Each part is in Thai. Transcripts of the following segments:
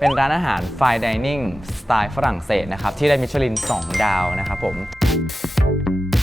เป็นร้านอาหาร Fine Dining สไตล์ฝรั่งเศสนะครับ ที่ได้มิชลิน 2 ดาวนะครับผม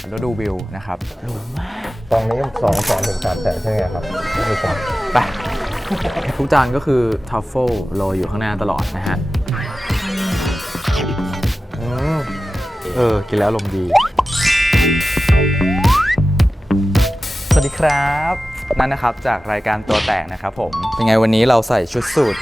แล้วดูวิวนะครับหรูมากตรงนี้สองแสนถึงสามแสนใช่ไหมครับมีผมไปทุกจานก็คือทัฟเฟิลโรยอยู่ข้างหน้าตลอดนะฮะอืมเออ กินแล้วลมณ์ดี สวัสดีครับ นั่นนะครับจากรายการตัวแตกนะครับผม เป็นไงวันนี้เราใส่ชุดสูท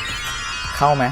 เข้าไหม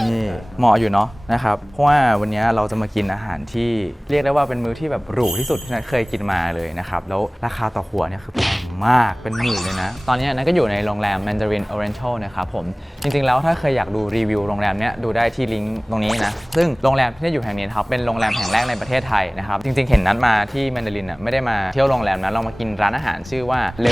นี่เหมาะอยู่เนาะนะครับเพราะว่าวันนี้เราจะมากินอาหารที่เรียกได้ว่าเป็นมื้อที่แบบหรูที่สุดที่นัทเคยกินมาเลยนะครับแล้วราคาต่อหัวเนี่ยคือแพงมากเป็นหมื่นเลยนะ ตอนนี้นัทก็อยู่ในโรงแรม Mandarin Oriental นะครับผมจริงๆแล้วถ้าเคยอยากดูรีวิวโรงแรมเนี้ยดูได้ที่ลิงก์ตรงนี้นะซึ่งโรงแรมที่อยู่แห่งนี้ครับเป็นโรงแรมแห่งแรกในประเทศไทยนะครับจริงๆเห็นนัดมาที่แมนดารินอะไม่ได้มาเที่ยวโรงแรมนะเรามากินร้านอาหารชื่อว่าเล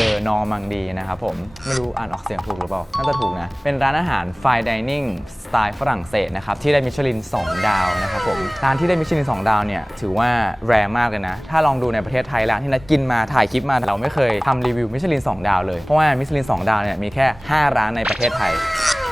อนอมังดีนะครับผมไม่รู้อ่านออกเสียงถูกหรือเปล่าน่าจะถูกนะเป็นร้านอาหาร Fine Dining สไตล์ฝรั่งั่งเศสนะครับที่ได้มิชลิน 2 ดาวนะครับผมร้านที่ได้มิชลิน 2 ดาวเนี่ยถือว่าแรมากเลยนะ ถ้าลองดูในประเทศไทยร้านที่นัดกินมาถ่ายคลิปมาเราไม่เคยทำรีวิวมิชลิน 2 ดาวเลยเพราะว่ามิชลิน 2 ดาวเนี่ยมีแค่ 5 ร้านในประเทศไทย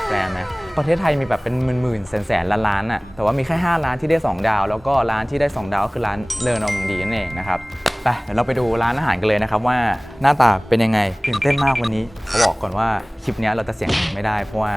แรมไหมประเทศไทยมีแบบเป็นหมื่นๆแสนๆล้านๆอะแต่ว่ามีแค่ 5 ร้านที่ได้ 2 ดาว แล้วก็ร้านที่ได้ 2 ดาวก็คือร้านเลอนอมงดีนั่นเองนะครับไปเดี๋ยวเราไปดูร้านอาหารกันเลยนะครับว่าหน้าตาเป็นยังไงตื่นเต้นมากวันนี้เขาบอกก่อนว่าคลิปนี้เราจะเสียงไม่ได้ เพราะว่า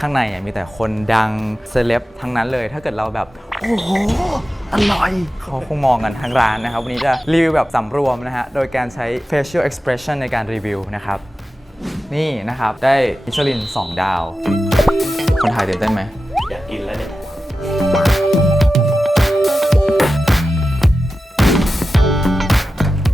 ข้างในอะมีแต่คนดังเซเลบทั้งนั้นเลย ถ้าเกิดเราแบบโอ้โหอร่อยเขาคงมองกันทั้งร้านนะครับ วันนี้จะรีวิวแบบสำรวมนะฮะโดยการใช้ facial expression ในการรีวิวนะครับ นี่นะครับ ได้มิชลิน 2 ดาว คนไทยตื่นเต้นไหม อยากกินแล้วเนี่ย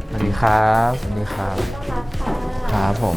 สวัสดีครับ สวัสดีครับ ครับผม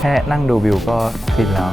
แค่นั่งดูวิวก็ฟินแล้ว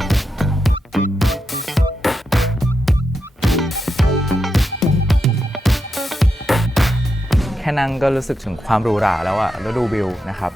แค่นั่งก็รู้สึกถึงความหรูหราแล้วอะแล้วดูวิวนะครับ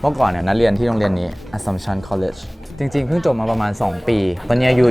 เมื่อก่อนเนี่ยนัดเรียนที่โรงเรียนนี้ Assumption College จริงๆ เพิ่งจบมาประมาณ 2 ปี ตอนนี้อายุ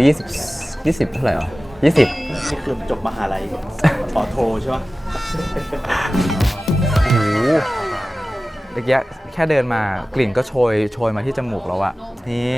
20 20 เท่าไหร่อะ20นี่คือจบมหาลัยปอโทใช่ปะโอ้โหเมื่อกี้แค่เดินมากลิ่นก็โชยโชยมาที่จมูกแล้วอะนี่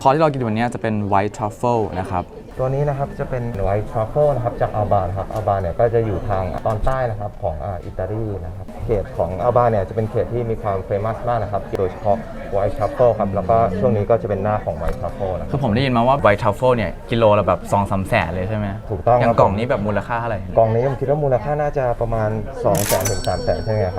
คอร์สที่เรากินวันนี้จะเป็น white truffle นะครับ ตัวนี้นะครับจะเป็นไวท์ทรัฟเฟิลนะครับจากอัลบานะครับอัลบาเนี่ยก็จะอยู่ทางตอนใต้นะครับของอ่าอิตาลีนะครับเขตของอัลบาเนี่ยจะเป็นเขตที่มีความเฟมัสมากนะครับโดยเฉพาะไวท์ทรัฟเฟิลครับแล้วก็ช่วงนี้ก็จะเป็นหน้าของไวท์ทรัฟเฟิลนะคคืรับอผมได้ยินมาว่า white truffle เนี่ยกิโลละแบบ2 3แสนเลยใช่ไหมถูกต้องอย่างครับกล่องนี้แบบมูลค่าเท่าไหร่กล่องนี้ผมคิดว่ามูลค่าน่าจะประมาณ2องแสนถึงสามแสนใช่ไหมค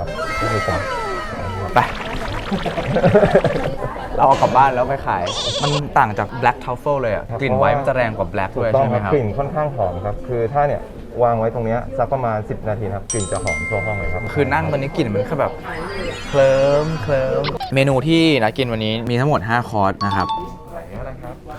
รับที่มีผมไป เราเอากลับบ้านแล้วไปขาย มันต่างจาก black truffle เลยอะกลิ่นไว้มันจะแรงกว่า black ถูด้กวยต้องใช่ไหคมรับครับ กลิ่นค่อนข้างหอมครับ คือถ้าเนี่ยวางไว้ตรงเนี้ยสักประมาณ 10 นาทีนะครับกลิ่นจะหอมทั่วห้องเลยครับ คือนั่งตอนนี้กลิ่นมันแค่แบบเคลิ้มเคลิ้มเมนูที่นัดกินวันนี้มีทั้งหมด 5 คอร์สนะครับ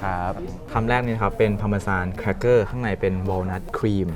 ครับคำแรกนี่นะครับเป็นพาร์เมซานแครกเกอร์ข้างในเป็นวอลนัทครีม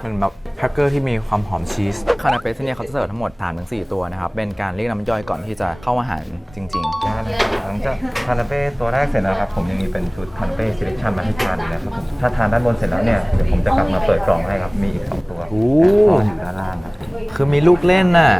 เป็นแบบแครกเกอร์ที่มีความหอมชีสคานาเฟ่ที่นี่เขาจะเสิร์ฟทั้งหมด3-4ตัวนะครับ เป็นการเรียกน้ำย่อยก่อนที่จะเข้าอาหารจริงได้เลยครับหลังจากคานาเป้ตัวแรกเสร็จแล้วครับ ผมยังมีเป็นชุดคานาเป้ซิเลคชันมาให้ทานอยู่นะครับผมถ้าทานด้านบนเสร็จแล้วเนี่ยเดี๋ยวผมจะกลับมาเปิดกล่องให้ครับมีอีก2ตัวโอ้ ซ่อนอยู่ด้านล่างครับๆคือมีลูกเล่นน่ะ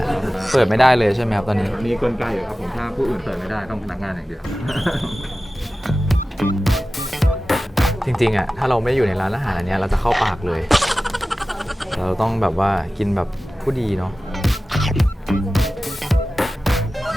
เปิดไม่ได้เลยใช่ไหมครับตอนนี้ มีกลไกอยู่ครับผมถ้าผู้อื่นเปิดไม่ได้ต้องพนักงานอย่างเดียว จริงๆอะถ้าเราไม่ได้อยู่ในร้านอาหารอันเนี้ยเราจะเข้าปากเลย เราต้องแบบว่ากินแบบผู้ดีเนาะ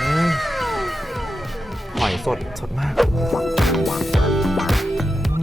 อืมหอยสดสดมากอื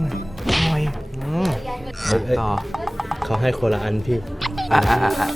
มอร่อยอืมต่อเขาให้คนละอันพี่อะอะอะอะ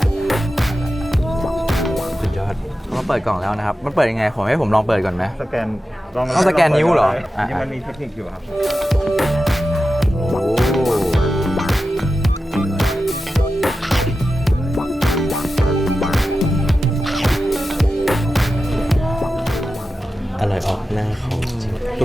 สุดยอดเขามาเปิดกล่องแล้วนะครับ มันเปิดยังไง ผมให้ผมลองเปิดก่อนไหมสแกนลองต้องสแกนนิ้วเหรออะยังมันมีเทคนิคอยู่ครับ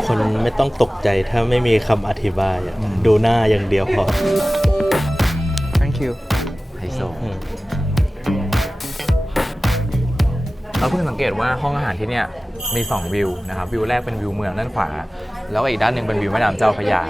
กคนไม่ต้องตกใจถ้าไม่มีคำอธิบายอะดูหน้าอย่างเดียวพอ thank you ไฮโซอืม เราเพิ่งสังเกตว่าห้องอาหารที่เนี่ยมี 2 วิวนะครับ วิวแรกเป็นวิวเมืองด้านขวา แล้วก็อีกด้านหนึ่งเป็นวิวแม่น้ำเจ้าพระยา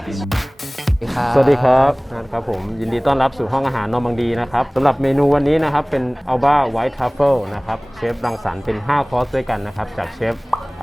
สวัสดีครับนะครับผมยินดีต้อนรับสู่ห้องอาหารนอร์มังดีนะครับสำหรับเมนูวันนี้นะครับเป็นอัลบ้าไวท์ทัฟเฟิลนะครับเชฟรังสรรค์เป็น 5 คอร์สด้วยกันนะครับ จากเชฟ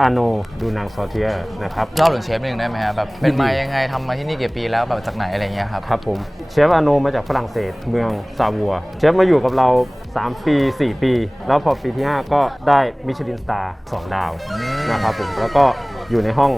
อาโนดูนางซอเทียนะครับ เล่าถึงเชฟนิดนึงได้ไหมฮะแบบเป็นยินดีมายังไงทำมาที่นี่กี่ปีแล้วแบบจากไหนอะไรเงี้ยครับ ครับผมเชฟอาโนมาจากฝรั่งเศสเมืองซาวัว เชฟมาอยู่กับเรา 3 ปี 4 ปี แล้วพอปีที่ 5 ก็ได้มิชลินสตาร์2ดาวอืมนะครับผมแล้วก็อยู่ในห้อง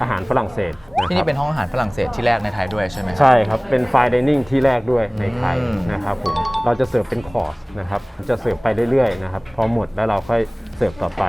อาหารฝรั่งเศสะครับที่นี่เป็นห้องอาหารฝรั่งเศสที่แรกในไทยด้วยใช่ไหมครับ ใช่ครับ เป็นไฟดิเนิ่งที่แรกด้วยในไทยอืม นะครับผม เราจะเสิร์ฟเป็นคอร์สนะครับ จะเสิร์ฟไปเรื่อยๆนะครับ พอหมดแล้วเราค่อยเสิร์ฟต่อไป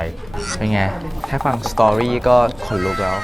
เป็นไง แค่ฟังสตอรี่ก็ขนลุกแล้ว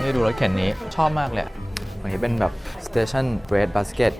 นี่ดูรถเข็นนี้ชอบมากเลยอะอันนี้เป็นแบบ Station Bread Basket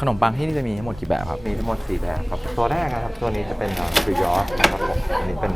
ขนมปังที่นี่จะมีทั้งหมดกี่แบบครับ มีทั้งหมด 4 แบบครับ ตัวแรกนะครับ ตัวนี้จะเป็นฟริยอสนะครับผมอันนี้เป็น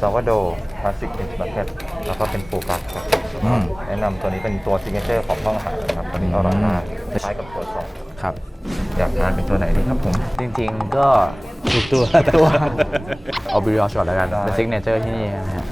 ซาวโดคลาสสิกอินสบักเก็ตแล้วก็เป็นฟูกัสครับ อืม แนะนำตัวนี้เป็นตัวซิกเนเจอร์ของห้องอาหารนะครับตัวนี้อร่อยมากคล้ายกับตัวสองครับ อยากทานเป็นตัวไหนดีครับผม จริงๆก็ทุกตัวตัว เอาบิริอชก่อนแล้วกันได้เป็นซิกเนเจอร์ที่นี่นะฮะ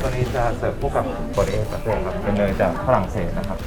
ตัวนี้จะเสิร์ฟคู่กับโปรเอสเต้ครับเป็นเนยจากฝรั่งเศสนะครับ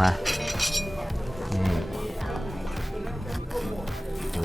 มานี่โอ้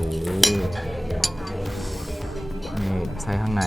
นี่ไส้ข้างใน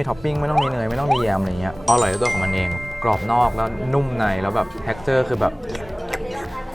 มีท็อปปิ้งไม่ต้องมีเนยไม่ต้องมีแยมอะไรเงี้ยอร่อยด้วยตัวของมันเอง กรอบนอกแล้วนุ่มในแล้วแบบแท็กเจอร์คือแบบ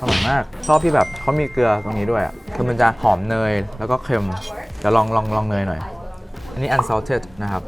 อร่อยมากชอบที่แบบเขามีเกลือตรงนี้ด้วยอะคือมันจะหอมเนยแล้วก็เค็มเดี๋ยวลองลองลองเนยหน่อย อันนี้ unsalted นะครับ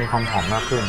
มีความหอมมากขึ้น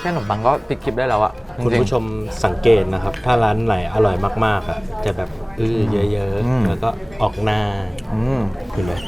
แค่ขนมปังก็ปิดคลิปได้แล้วอะจคุณริงผู้ชมสังเกตนะครับ ถ้าร้านไหนอร่อยมากๆอะจะแบบอื้อเยอะอืม ๆ แล้วก็ออกหน้าๆอืมคุณเลย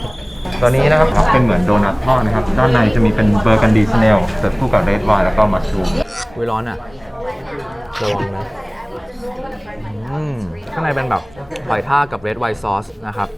ตัวนี้นะครับเป็นเหมือนโดนัททอดนะครับ ด้านในจะมีเป็นเบอร์กันดีชแนลเสิร์ฟคู่กับเรดไวน์แล้วก็มัชรูมวิร้อนอะระวังนะ อืม ข้างในเป็นแบบหอยทากกับเรดไวท์ซอสนะครับ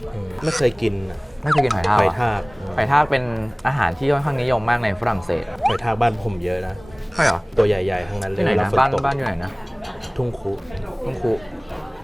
ไม่เคยกินอะไม่เคยกินหอยทากหเหรอยทากหอยทากเป็นอาหารที่ค่อนข้างนิยมมากในฝรั่งเศสหอยทากบ้านผมเยอะนะใช่เหรอตัวใหญ่ๆทั้งนั้นเลยที่ไหนเวลานะฝนบ้านตกบ้านอยู่ไหนนะทุ่งคุต้องคุ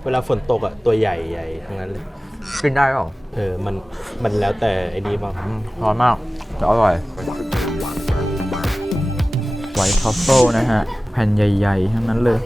เวลาฝนตกอะตัวใหญ่ๆทั้งนั้นเลยกินได้เปล่าเออมันมันแล้วแต่ไอ้นี้บางอืมร้อนมากแต่อร่อยไวท์ทรัฟเฟิลนะฮะ แผ่นใหญ่ๆ ทั้งนั้นเลย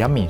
ยัมมี่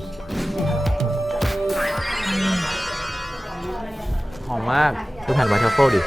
หอมมากดูแผ่นไวท์ทรัฟเฟิลดิ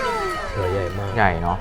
ตัวใหญ่มาก ใหญ่เนาะ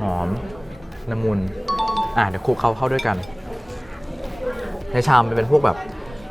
หอมละมุนอะเดี๋ยวคลุกเขาเข้าด้วยกัน ในชามมันเป็นพวกแบบ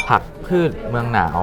ผักพืชเมืองหนาว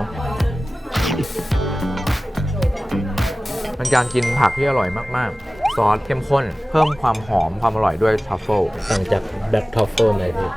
เป็นการกินผักที่อร่อยมาก ๆ ซอสเข้มข้น เพิ่มความหอมความอร่อยด้วยทรัฟเฟิลต่างจากแบล็กทอฟเฟิลไหนพี่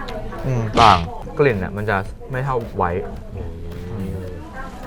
อืมต่างกลิ่นอะมันจะไม่เท่าไวท์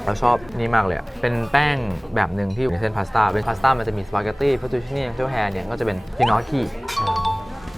เราชอบนี่มากเลยอะเป็นแป้งแบบหนึ่งที่อยู่ในเส้นพาสต้า เป็นพาสต้ามันจะมีสปาเกตตี้ฟ t ตูชินี่เจ้าแฮร์เนี่ยก็จะเป็นพินอตที่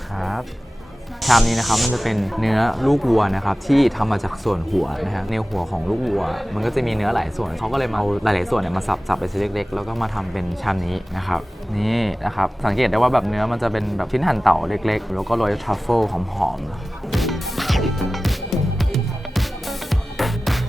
ครับ ชามนี้นะครับมันจะเป็นเนื้อลูกวัวนะครับที่ทำมาจากส่วนหัวนะฮะในหัวของลูกวัว มันก็จะมีเนื้อหลายส่วนเขาก็เลยมาเอาหลาย ๆ ส่วนเนี่ยมาสับสับไปชิ้นเล็ก ๆ แล้วก็มาทำเป็นชามนี้นะครับนี่นะครับสังเกตได้ว่าแบบเนื้อมันจะเป็นแบบชิ้นหั่นเต่าเล็ก ๆ แล้วก็โรยทรัฟเฟิลหอมๆ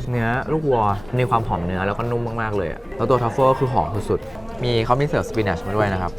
เนื้อลูกวัวมีความหอมเนื้อแล้วก็นุ่มมากๆเลยอะแล้วตัวทรัฟเฟิลก็คือหอมสุดๆมีเขามีเสิร์ฟสปินัชมาด้วยนะครับ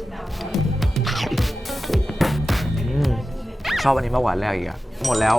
ชอบอันนี้มากกว่าอันแรกอีกอะหมดแล้ว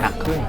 หนักขึ้น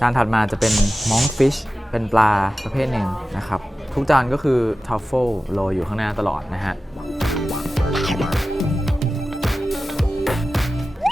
จานถัดมาจะเป็นมองฟิช เป็นปลาประเภทหนึ่งนะครับ ทุกจานก็คือทัฟเฟิลโรยอยู่ข้างหน้าตลอดนะฮะ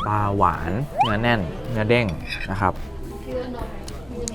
ปลาหวานเนื้อแน่น เนื้อเด้งนะครับ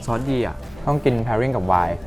ซอสดีอะ ต้องกิน pairing กับไวน์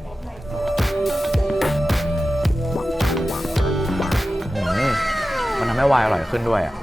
อืมมันทำให้ไวน์อร่อยขึ้นด้วยอะ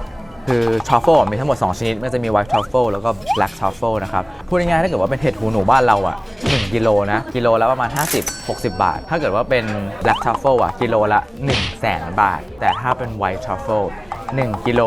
คือทรัฟเฟิลมีทั้งหมด 2 ชนิด มันจะมี white truffle แล้วก็ black truffle นะครับ พูดง่ายๆถ้าเกิดว่าเป็นเห็ดหูหนูบ้านเราอะ 1 กิโลนะ กิโลละประมาณ 50-60 บาท ถ้าเกิดว่าเป็น black truffle อะ กิโลละ 1 0 0 0 0แสนบาท แต่ถ้าเป็น white truffle 1กิโล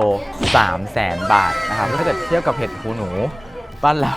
3 0 0แสนบาทนะครับถ้าเกิดเทียบกับเห็ดหูหนูบ้านเรา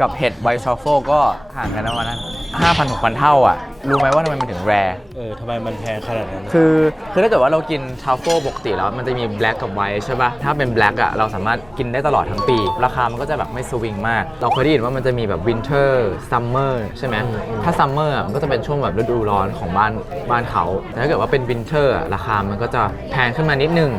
กับเห็ดไวท์ทรัฟเฟิลก็ห่างกันประมาณนั้น5,000 6,000เท่าอะ รู้ไหมว่าทำไมมันถึงแร เออทำไมมันแพงขนาดนั้นอะคือคือถ้าเกิดว่าเรากินทรัฟเฟิลปกติแล้วมันจะมีแบล็กกับไวท์ใช่ปะถ้าเป็นแบล็กอะเราสามารถกินได้ตลอดทั้งปี ราคามันก็จะแบบไม่สวิงมาก เราเคยได้ยินว่ามันจะมีแบบวินเทอร์ซัมเมอร์ใช่ไหมถ้าซัมเมอร์มันก็จะเป็นช่วงแบบฤดูร้อนของบ้านบ้านเขา แต่ถ้าเกิดว่าเป็นวินเทอร์ราคามันก็จะแพงขึ้นมานิดนึง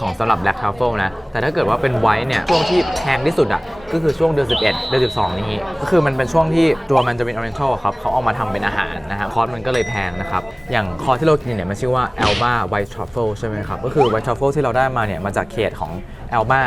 ของสำหรับแบล็กทรัฟเฟิลนะแต่ถ้าเกิดว่าเป็นไวท์เนี่ยช่วงที่แพงที่สุดอะ ก็คือช่วงเดือน 11 เดือน 12 นี้ ก็คือมันเป็นช่วงที่ตัวมันจะเป็นออเรนทัลครับเขาเอามาทำเป็นอาหารนะฮะคอสมันก็เลยแพงนะครับ อย่างคอสที่เรากินเนี่ยมันชื่อว่า Alba White Truffle ใช่ไหมครับ ก็คือ White Truffle ที่เราได้มาเนี่ยมาจากเขตของ Alba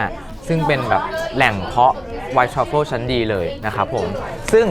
ซึ่งเป็นแบบแหล่งเพาะ White Truffle ชั้นดีเลยนะครับผม ซึ่ง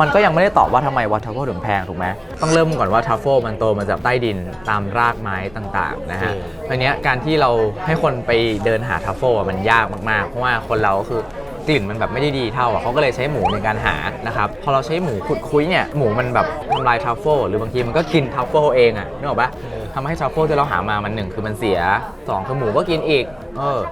มันก็ยังไม่ได้ตอบว่าทำไม White Truffle ถึงแพงถูกไหมต้องเริ่มก่อนว่า Truffle มันโตมาจากใต้ดินตามรากไม้ต่างๆนะฮะอันเนี้ยการที่เราให้คนไปเดินหาทัฟเฟิลอะมันยากมากๆ เพราะว่าคนเราก็คือ กลิ่นมันแบบไม่ได้ดีเท่าอะเขาก็เลยใช้หมูในการหานะครับพอเราใช้หมูขุดคุยเนี่ยหมูมันแบบทำลายทัฟเฟิลหรือบางทีมันก็กินทัฟเฟิลเองอะนึกออกปะทำให้ทัฟเฟิลที่เราหามามันหนึ่งคือมันเสียสองคือหมูก็กินอีกเออ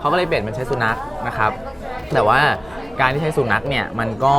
เขาก็เลยเปลี่ยนเป็นใช้สุนัขนะครับแต่ว่าการที่ใช้สุนัขเนี่ยมันก็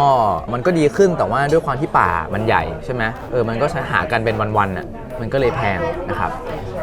มันก็ดีขึ้นแต่ว่าด้วยความที่ป่ามันใหญ่ใช่ไหมเออมันก็ใช้หากันเป็นวันๆอะมันก็เลยแพงนะครับ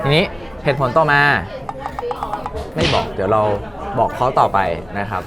ทีนี้เหตุผลต่อมา ไม่บอกเดี๋ยวเราบอกเขาต่อไปนะครับ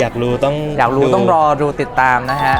อยากรู้ต้องอยากรู้ดูต้องรอดูติดตามนะฮะ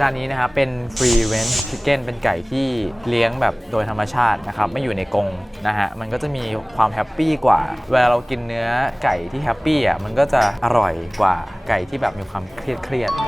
จานนี้นะครับเป็นฟรีเ n น e ชิคเก้นเป็นไก่ที่เลี้ยงแบบโดยธรรมชาตินะครับ ไม่อยู่ในกรงนะฮะ มันก็จะมีความแฮปปี้กว่า เวลาเรากินเนื้อไก่ที่แฮปปี้อะมันก็จะอร่อยกว่าไก่ที่แบบมีความเครียดเครียดๆ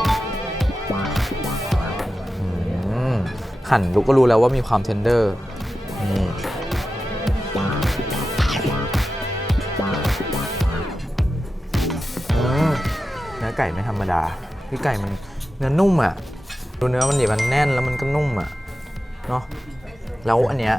อืมหั่นลูกก็รู้แล้วว่ามีความเทนเดอร์นี่ ไก่ไม่ธรรมดาพี่ไก่มันเนื้อนุ่มอะดูเนื้อมันดิมันแน่นแล้วมันก็นุ่มอะเนาะแล้วอันเนี้ย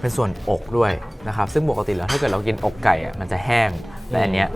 เป็นส่วนอกด้วยนะครับ ซึ่งปกติแล้วถ้าเกิดเรากินอกไก่อะมันจะแห้งแต่อันเนี้ย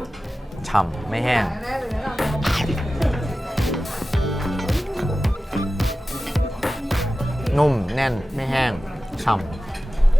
ฉ่ำไม่แห้งนุ่มแน่นไม่แห้งฉ่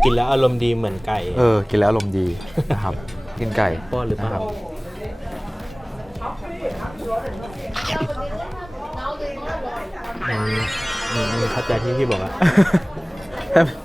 กินแล้วอารมณ์ดีเหมือนไก่ำเออ กินแล้วอารมณ์ดีนะครับ กินไก่ ป้อนหรือเปล่า นะครับอื มอืมอืมเข้าใจที่พี่บอกอะ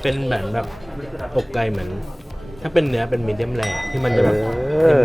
เป็นเหมือนแบบอกไก่เหมือน ถ้าเป็นเนื้อเป็นมีเดียมแรที่มันจะแบบ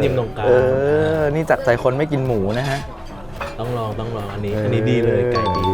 นิ่มๆตรงกลางเออ นี่จากใจคนไม่กินหมูนะฮะ ต้องลองต้องลองอันนี้ อันนี้ดีเลยไก่ดี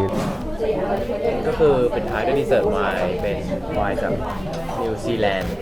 ก็คือเป็นท้ายด้วยดีเซอร์ไวน์เป็นไวน์จากนิวซีแลนด์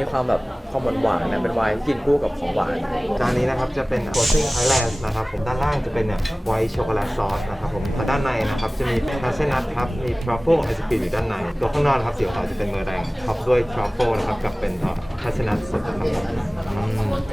มีความแบบความหวานๆนะเป็นไวน์ที่กินคู่กับของหวาน จานนี้นะครับจะเป็นโคซิ่งไอแลนด์นะครับผมด้านล่างจะเป็นเนี่ยไวท์ช็อกโกแลตซอสนะครับผมด้านในนะครับจะมีคาเซนัทครับมีทรัฟเฟิลไอศครีมอยู่ด้านในตัวข้างนอกนะครับสีขาวจะเป็นเมอร์แรงท็อปด้วยทรัฟเฟิลนะครับกับเป็นคาเซนัทสดนะครับผม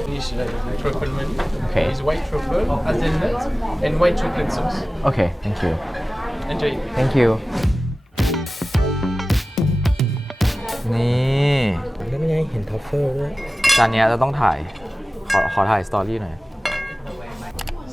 Finish like truffle menu. Okay. Is white truffle, hazelnut, and white chocolate sauce. โอเค thank you Enjoy. thank you นี่แล้วไม่ไงเห็นทัฟเฟิลด้วยจานเนี้ยจะต้องถ่าย ขอขอถ่ายสตอรี่หน่อย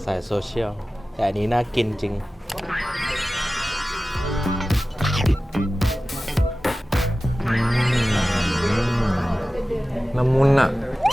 สายโซเชียล แต่อันนี้น่ากินจริงละมุนอะ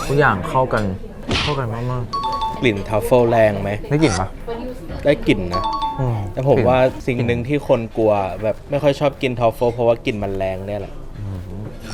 ทุกอย่างเข้ากันเข้ากันมากกลิ่นทัฟเฟิลแรงไหม ๆได้กลิ่นปะได้กลิ่นนะ อืแต่ผมว่าสิ่งหนึ่งที่คนกลัวแบบไม่ค่อยชอบกินทัฟเฟิลเพราะว่ากลิ่นมันแรงเนี่ยแหละ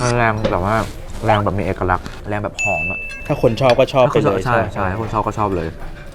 มันแรงแบบว่า แรงแบบมีเอกลักษณ์แรงแบบหอมอะถ้าคนชอบก็ชอบไปถ้าคนชเลอบยใช่ไหมใช่ถ้าคนชอบก็ชอบเลย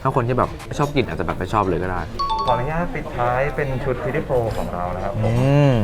ถ้าคนที่แบบไม่ชอบกลิ่นอาจจะแบบไม่ชอบเลยก็ได้ ขออนุญาตปิดท้ายเป็นชุดพิธีโพของเรานะครับผม อืม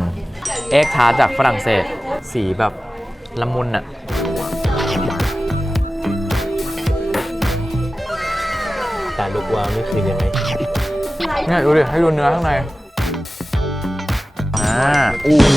เอ็กทาร์ตจากฝรั่งเศส สีแบบละมุนอะตาลูกวาวนี่คือยังไงเนี่ยดูดิให้ดูเนื้อข้างในอ่า โอ้โห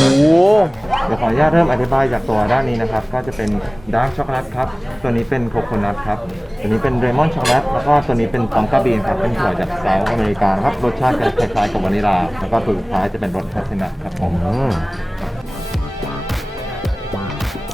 เดี๋ยวขออนุญาตเริ่มอธิบายจากตัวด้านนี้นะครับ ก็จะเป็นดาร์กช็อกโกแลตครับ ตัวนี้เป็นโคโคนัทครับ ตัวนี้เป็นเรมอนช็อกโกแลต แล้วก็ตัวนี้เป็นตองกาบีนครับ เป็นถั่วจากเซาท์อเมริกานะครับ รสชาติจะคล้ายๆกับวานิลา แล้วก็ตัวสุดท้ายจะเป็นรสคาเซนัทครับผมอืม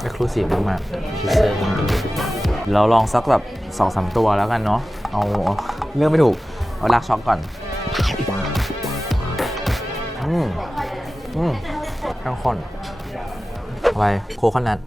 เอ็กซ์คลูซีฟมากๆเราลองสักแบบสองสามตัวแล้วกันเนาะ เอาเอาเลือกไม่ถูก เอาลักช็อกก่อน อืม อืมข้างข้นไปโคคอนัท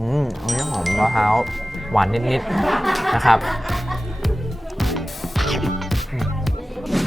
อืมอันนี้หอมมะพร้าวหวานนิด ๆ นะครับ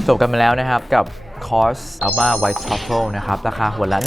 จบกันมาแล้วนะครับกับ คอร์สอัลบาไวท์ทรัฟเฟิลนะครับ ราคาหัวละ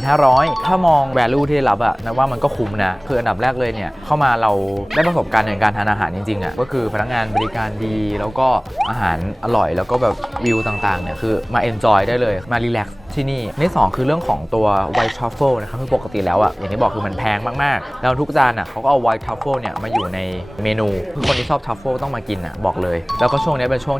12,500 ถ้ามอง value ที่ได้รับอะนะว่ามันก็คุ้มนะ คืออันดับแรกเลยเนี่ย เข้ามาเราได้ประสบการณ์ในการทานอาหารจริงๆอะก็คือพนักงานบริการดี แล้วก็อาหารอร่อย แล้วก็แบบวิวต่างๆเนี่ยคือมา enjoy ได้เลยมา relax ที่นี่อันที่สองคือเรื่องของตัว white truffle นะครับคือปกติแล้วอะอย่างที่บอกคือมันแพงมากๆ แล้วทุกจานอะเขาก็เอา white truffle เนี่ยมาอยู่ในเมนูคือคนที่ชอบ truffle ต้องมากินอะบอกเลย แล้วก็ช่วงนี้เป็นช่วง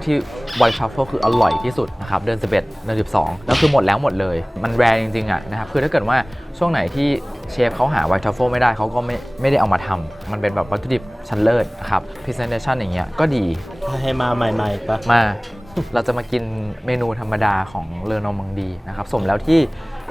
ที่ white truffle คืออร่อยที่สุดนะครับเดือน11เดือน12แล้วคือหมดแล้วหมดเลย มันแรจริงๆอะนะครับคือถ้าเกิดว่าช่วงไหนที่เชฟเขาหา white truffle ไม่ได้เขาก็ไม่ไม่ได้เอามาทำมันเป็นแบบวัตถุดิบชั้นเลิศนะครับ presentation อย่างเงี้ยก็ดีให้มาใหม่ๆปะมา เราจะมากินเมนูธรรมดาของเลอนอมังดีนะครับสมแล้วที่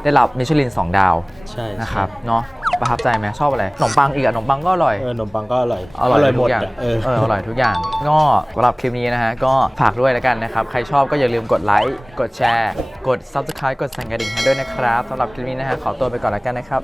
ได้รับมิชลิน 2 ดาวใช่นะครับเนาะประทับใจไหมชอบอะไรขนมปังอีกอะขนมปังก็อร่อยเออขนมปังก็อร่อยอร่อยหมทุดกอย่างอะเออเอออร่อยทุกอย่าง ก็สำหรับคลิปนี้นะฮะก็ฝากด้วยแล้วกันนะครับ ใครชอบก็อย่าลืมกดไลค์กดแชร์ กด Subscribe กดสั่นกระดิ่งให้ด้วยนะครับสำหรับคลิปนี้นะฮะขอตัวไปก่อนแล้วกันนะครับ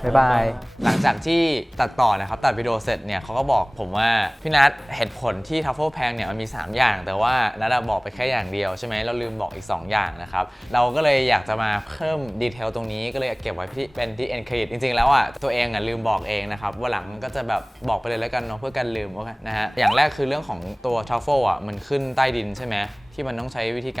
บ๊ายบาย หลังจากที่ตัดต่อนะครับ ตัดวิดีโอเสร็จเนี่ยเขาก็บอกผมว่า พี่นัทเหตุผลที่ทัฟเฟิลแพงเนี่ยมันมี 3 อย่าง แต่ว่านัทอะบอกไปแค่อย่างเดียวใช่ไหมเราลืมบอกอีก 2 อย่างนะครับ เราก็เลยอยากจะมาเพิ่มดีเทลตรงนี้ก็เลยเก็บไว้ที่เป็นที่ end credit จริงๆ แล้วอะตัวเองอะลืมบอกเองนะครับว่าหลังก็จะแบบบอกไปเลยแล้วกันเนาะเพื่อกันลืมโอเคนะฮะอย่างแรกคือเรื่องของตัวทัฟเฟิลอะมันขึ้นใต้ดินใช่ไหมที่มันต้องใช้วิธีก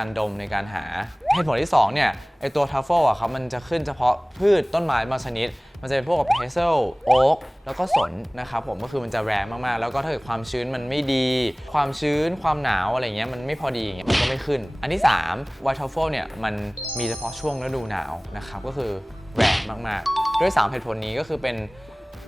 ารดมในการหาเหตุผลที่สองเนี่ยไอตัวทัฟเฟิลอะครับมันจะขึ้นเฉพาะพืชต้นไม้บางชนิด มันจะเป็นพวกแบบเฮเซลโอ๊กแล้วก็สนนะครับผมก็คือมันจะแรงมากๆ แล้วก็ถ้าเกิดความชื้นมันไม่ดี ความชื้นความหนาวอะไรเงี้ยมันไม่พอดีอย่างเงี้ยมันก็ไม่ขึ้น อันที่3 White Truffle เนี่ยมันมีเฉพาะช่วงฤดูหนาวนะครับก็คือแรงมากๆ ด้วย 3 เหตุผลนี้ก็คือเป็น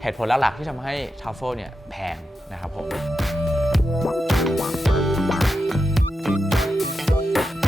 เหตุผลหลักๆที่ทำให้ Truffle เนี่ยแพงนะครับผม